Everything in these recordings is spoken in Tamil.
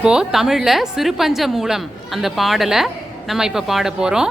இப்போ தமிழ்ல சிறுபஞ்ச மூலம் அந்த பாடலை நம்ம இப்போ பாட போறோம்.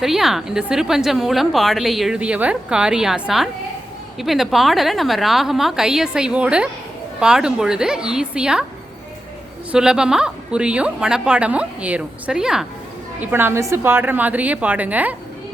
சரியா? இந்த சிறுபஞ்ச மூலம் பாடலை எழுதியவர் காரியாசான். இப்போ இந்த பாடலை நம்ம ராகமாக கையசைவோடு பாடும் பொழுது ஈஸியாக சுலபமாக புரியும் மனப்பாடமும் ஏறும். சரியா? இப்போ நான் மிஸ்ஸு பாடுற மாதிரியே பாடுங்க.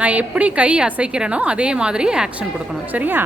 நான் எப்படி கை அசைக்கிறேனோ அதே மாதிரி ஆக்ஷன் கொடுக்கணும். சரியா?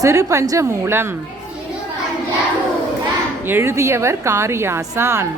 சிறுபஞ்ச மூலம். எழுதியவர் காரியாசான்.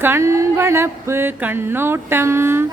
கண்வனப்பு கண்ணோட்டம்.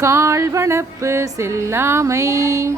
கால்வனப்பு செல்லாமை.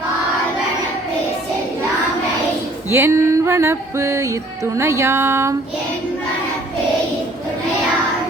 என்வனப்பு இத்துணையாம்.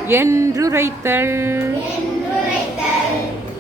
என்றுரைத்தல்.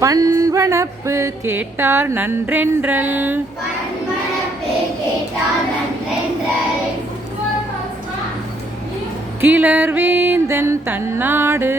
பண்வனப்பு கேட்டார் நன்றென்றல். கிளர்வேந்தன் தன்னாடு.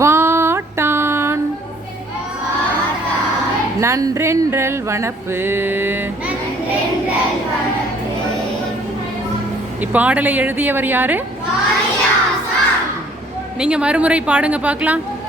வாட்டான். நன்றென்றல் வனப்பு. இப்பாடலை எழுதியவர் யாரு? நீங்க மறுமுறை பாடுங்க பார்க்கலாம்.